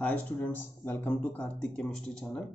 Hi students, welcome to Karthik Chemistry channel.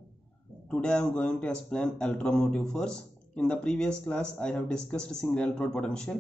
Today I am going to explain electromotive force. In the previous class I have discussed single electrode potential.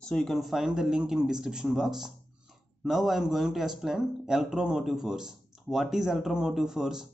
So you can find the link in description box. Now I am going to explain electromotive force. What is electromotive force?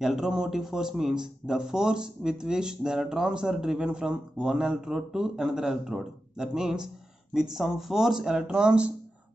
Electromotive force means the force with which the electrons are driven from one electrode to another electrode. That means with some force electrons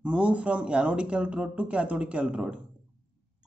move from anodic electrode to cathodic electrode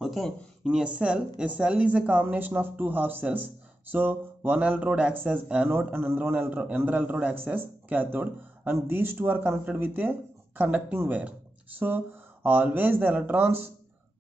okay? In a cell a cell is a combination of two half cells. So one electrode acts as anode and another electrode, another electrode acts as cathode. And these two are connected with a conducting wire. So always the electrons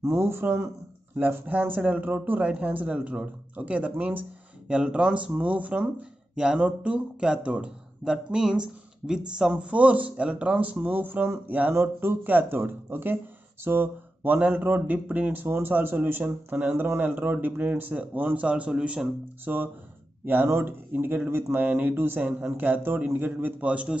move from left hand side electrode to right hand side electrode. Okay? That means electrons move from anode to cathode. That means with some force electrons move from anode to cathode. Okay? So one electrode dipped in its own salt solution and another one electrode dipped in its own salt solution. So anode indicated with my negative sign and cathode indicated with positive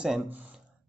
sign.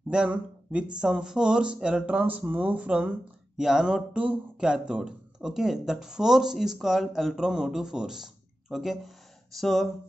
Then with some force electrons move from anode to cathode. Okay that force is called electromotive force. Okay so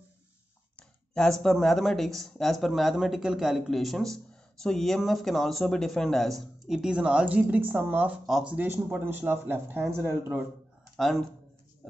as per mathematics as per mathematical calculations so emf can also be defined as it is an algebraic sum of oxidation potential of left hand side electrode and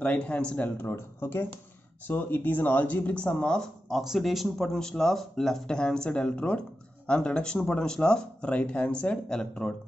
right hand side electrode okay? So it is an algebraic sum of oxidation potential of left hand side electrode and reduction potential of right hand side electrode.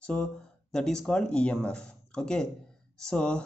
So that is called emf okay? So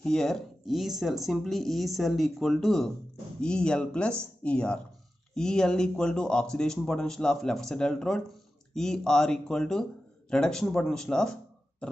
here e cell simply e cell equal to el plus er el equal to oxidation potential of left side electrode er equal to reduction potential of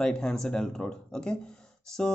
right hand side electrode okay? So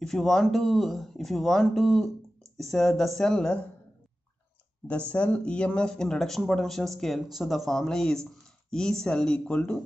if you want to if you want to say the cell the cell emf in reduction potential scale so the formula is e cell equal to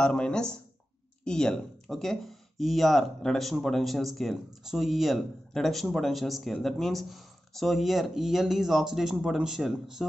er minus el okay? Er reduction potential scale. So el reduction potential scale. That means so here el is oxidation potential. So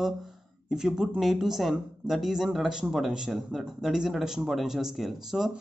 if you put negative sign that is in reduction potential. That, that is in reduction potential scale. So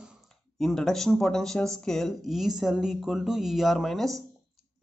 in reduction potential scale e cell equal to er minus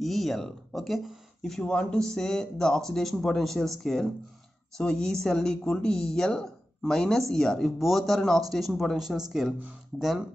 el okay? If you want to say the oxidation potential scale so e cell equal to el minus er if both are in oxidation potential scale then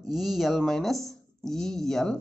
el minus el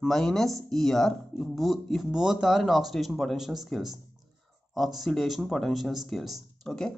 minus er if, bo if both are in oxidation potential scales. Oxidation potential scales okay?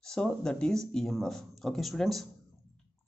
So that is emf okay students?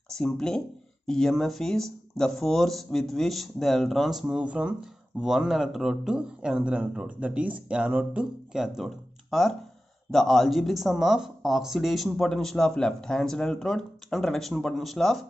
Simply emf is the force with which the electrons move from one electrode to another electrode that is anode to cathode or the algebraic sum of oxidation potential of left hand side electrode and reduction potential of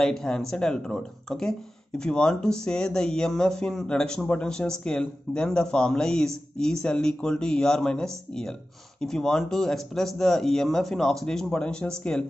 right hand side electrode okay if you want to say the emf in reduction potential scale then the formula is e cell equal to er minus el if you want to express the emf in oxidation potential scale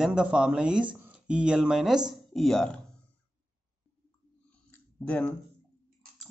then the formula is el minus er then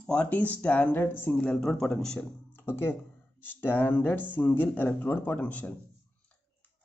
what is standard single electrode potential? Okay standard single electrode potential.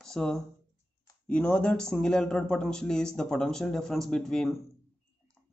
So you know that single electrode potential is the potential difference between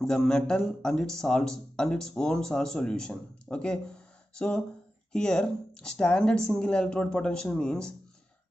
the metal and its salts and its own salt solution. Okay? So here standard single electrode potential means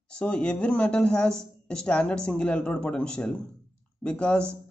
so every metal has a standard single electrode potential because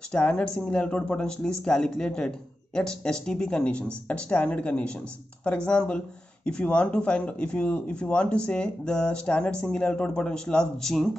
standard single electrode potential is calculated at STP conditions at standard conditions. For example if you want to find if you if you want to say the standard single electrode potential of zinc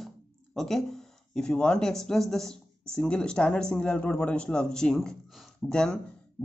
okay? If you want to express this single standard single electrode potential of zinc then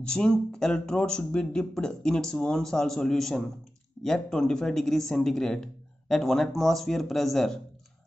zinc electrode should be dipped in its own salt solution at 25 degrees centigrade at 1 atmosphere pressure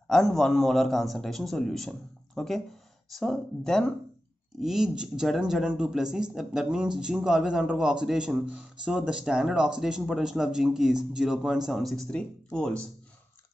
and 1 molar concentration solution okay? So then e Zn Zn2 plus is that, that means zinc always undergo oxidation. So the standard oxidation potential of zinc is 0.763 volts.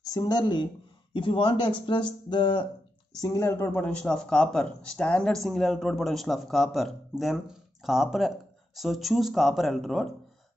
Similarly if you want to express the single electrode potential of copper standard single electrode potential of copper then copper so choose copper electrode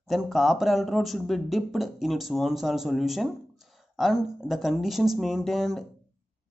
then copper electrode should be dipped in its own salt solution and the conditions maintained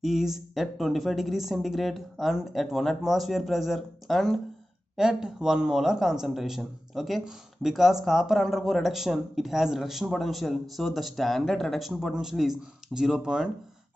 is at 25 degrees centigrade and at 1 atmosphere pressure and at 1 molar concentration okay? Because copper undergo reduction it has reduction potential so the standard reduction potential is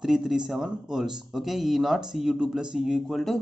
0.337 volts. Okay e naught cu2 plus cu equal to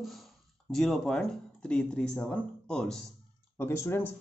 0.337 volts. Okay students.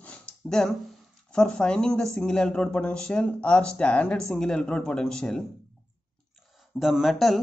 Then for finding the single electrode potential or standard single electrode potential the metal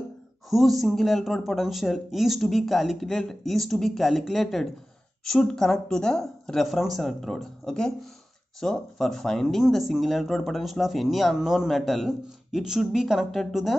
whose single electrode potential is to be calculated is to be calculated should connect to the reference electrode. Okay so for finding the single electrode potential of any unknown metal it should be connected to the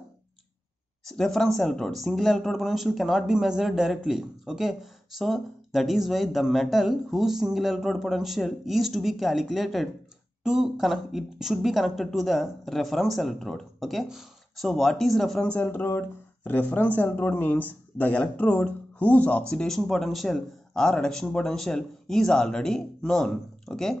reference electrode. Single electrode potential cannot be measured directly. Okay? So that is why the metal whose single electrode potential is to be calculated to connect it should be connected to the reference electrode. Okay? So what is reference electrode? Reference electrode means the electrode whose oxidation potential or reduction potential is already known. Okay?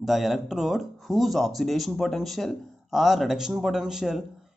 The electrode whose oxidation potential or reduction potential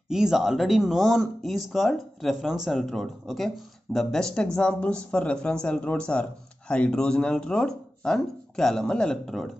is already known is called reference electrode okay? The best examples for reference electrodes are hydrogen electrode and calomel electrode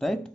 right?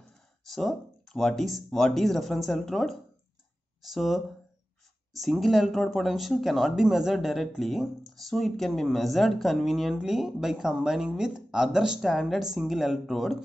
So what is what is reference electrode? So single electrode potential cannot be measured directly so it can be measured conveniently by combining with other standard single electrode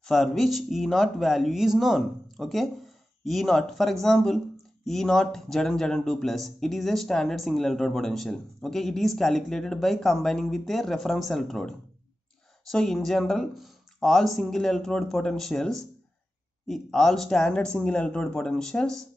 for which e naught value is known okay? E naught for example e naught zn zn2 plus. It is a standard single electrode potential. Okay it is calculated by combining with a reference electrode. So in general all single electrode potentials all standard single electrode potentials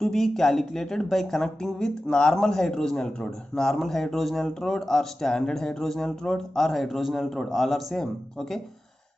to be calculated by connecting with normal hydrogen electrode. Normal hydrogen electrode or standard hydrogen electrode or hydrogen electrode all are same. Okay?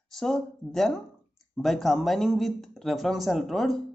So then by combining with reference electrode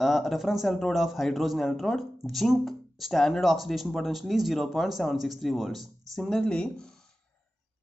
uh, reference electrode of hydrogen electrode zinc standard oxidation potential is 0.763 volts. Similarly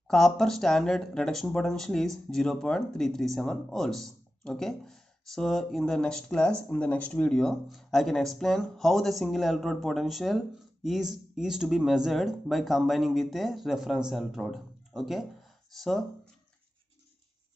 copper standard reduction potential is 0.337 volts. Okay? So in the next class in the next video i can explain how the single electrode potential is is to be measured by combining with a reference electrode. Okay? So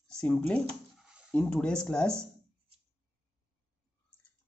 simply in today's class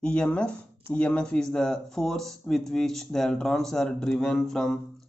emf emf is the force with which the electrons are driven from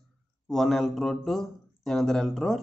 one electrode to another electrode.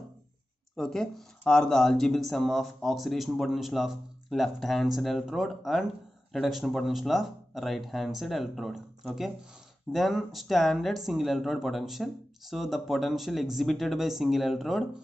Okay. Or the algebraic sum of oxidation potential of left hand side electrode and reduction potential of right hand side electrode. Okay. Then standard single electrode potential. So the potential exhibited by single electrode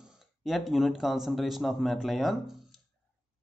at unit concentration of metal ion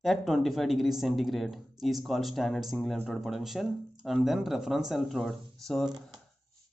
at 25 degrees centigrade is called standard single electrode potential and then reference electrode. So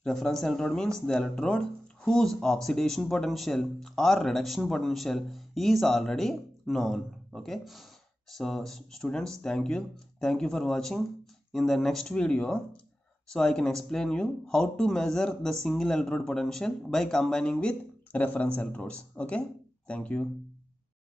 reference electrode means the electrode whose oxidation potential or reduction potential is already known. Okay? So students thank you. Thank you for watching. In the next video so i can explain you how to measure the single electrode potential by combining with reference electrodes. Okay? Thank you